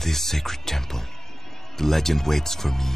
this sacred temple, the legend waits for me,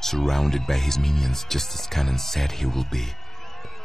surrounded by his minions just as Kanan said he will be.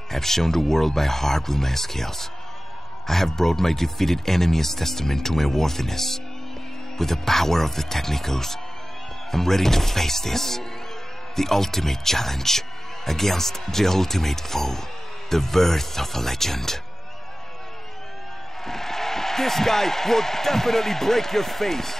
I have shown the world by heart with my skills. I have brought my defeated enemy as testament to my worthiness. With the power of the Technicos, I'm ready to face this. The ultimate challenge against the ultimate foe. The birth of a legend. This guy will definitely break your face.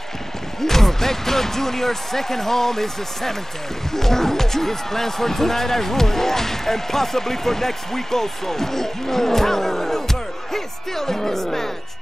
Espectro Jr.'s second home is the cemetery. His plans for tonight are ruined. And possibly for next week also. Counter maneuver! He's still in this match!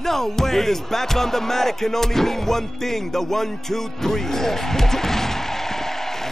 No way! With his back on the mat, it can only mean one thing. The one, two, three. I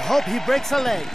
hope he breaks a leg.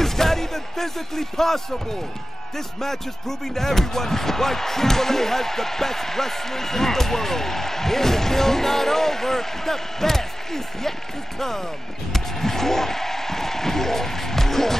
Is that even physically possible? This match is proving to everyone why AAA has the best wrestlers in the world. It's still not over. The best is yet to come.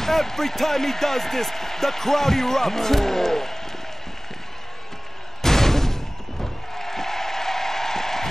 Every time he does this, the crowd erupts.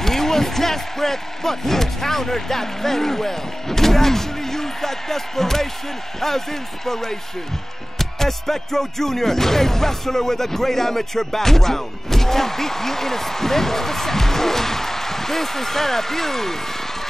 He was desperate, but he countered that very well. He actually used that desperation as inspiration. Espectro Jr., a wrestler with a great amateur background. He can beat you in a split of a second. This is an abuse.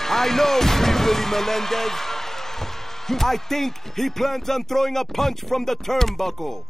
I know, Willie Melendez. I think he plans on throwing a punch from the turnbuckle.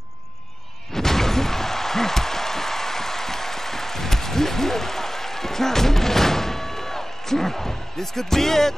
This could be it.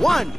One.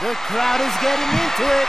The crowd is getting into it.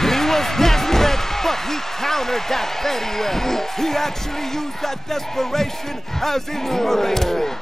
He was desperate, but he countered that very well. He actually used that desperation as inspiration.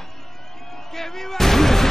He's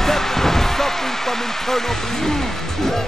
definitely suffering from internal bleeding.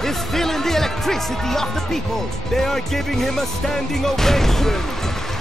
He's feeling the electricity of the people. They are giving him a standing ovation.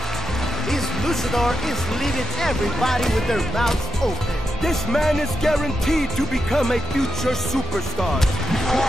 His luchador is leaving everybody with their mouths open. This man is guaranteed to become a future superstar.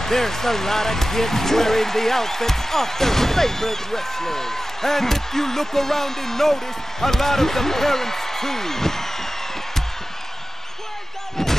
There's a lot of kids wearing the outfits of their favorite wrestlers. And if you look around and notice, a lot of the parents too.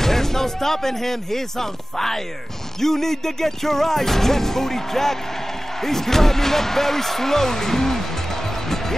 There's no stopping him. He's on fire. You need to get your eyes checked, Booty Jack. He's climbing up very slowly.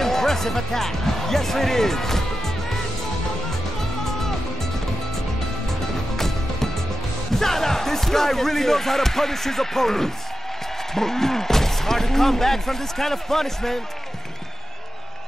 Impressive attack. Yes, it is. This guy really this. knows how to punish his opponents. It's hard to come back from this kind of punishment.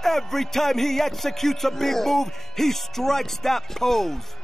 Every time he executes a big move, he strikes that pose.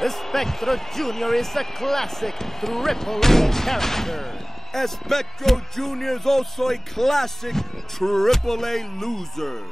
The Espectro Jr. is a classic Triple A character. Espectro Jr. is also a classic AAA loser.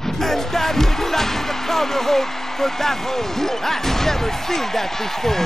And that is exactly the counter hold for that hold. I've never seen that before.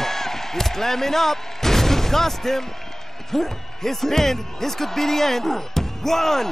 He's climbing up. This could cost him. His pin. This could be the end. One,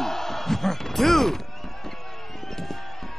Two.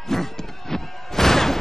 Now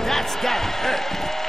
that's gotta hurt.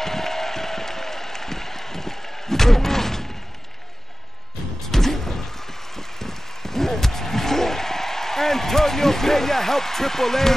Antonio Pena helped AAA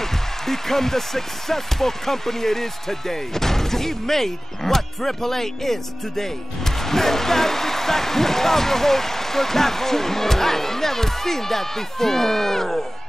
become the successful company it is today. He made what AAA is today. And that is exactly the counter hold for that hold. I've never seen that before.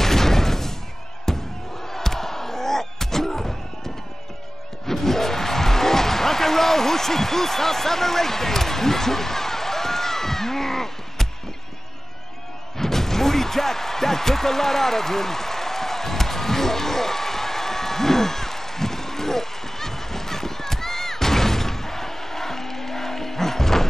Rock and roll Hushikusa Samarenge. Moody Jack, that took a lot out of him.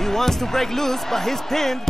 He wants to break loose, but he's pinned.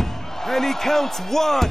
And he counts one.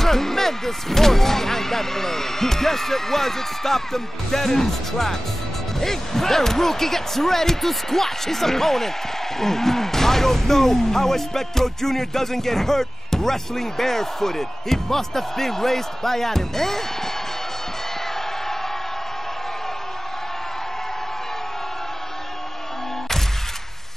Tremendous force behind that blow. Yes, it was. It stopped him dead in his tracks. The rookie gets ready to squash his opponent. I don't know how Espectro Jr. doesn't get hurt wrestling barefooted. He must have been raised by animals. Eh?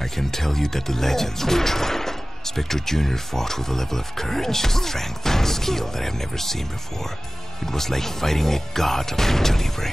I can tell you that the legends were true. Espectro Jr. fought with a level of courage, strength, and skill that I've never seen before. It was like fighting a god of lucha libre.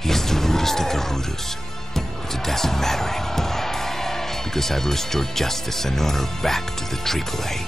He's the rudest of the rudest, but it doesn't matter anymore. Because I've restored justice and honor back to the AAA.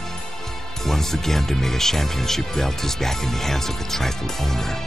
Once again, the Mega Championship belt is back in the hands of its rightful owner,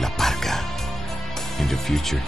La Parca. In the future,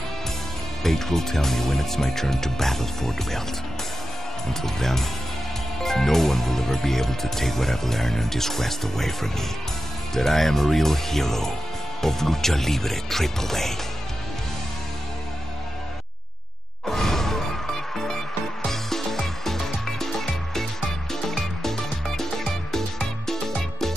fate will tell me when it's my turn to battle for the belt. Until then, no one will ever be able to take what I've learned on this quest away from me. That I am a real hero of Lucha Libre AAA.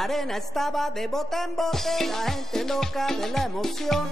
La arena estaba de bote en bote, la gente loca de la emoción.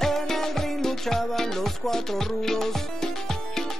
En el ring luchaban los cuatro rudos,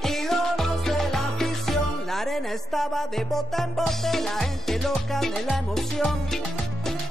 ídolos de la afición. La arena estaba de bote en bote, la gente loca de la emoción.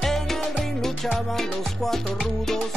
En el ring luchaban los cuatro rudos.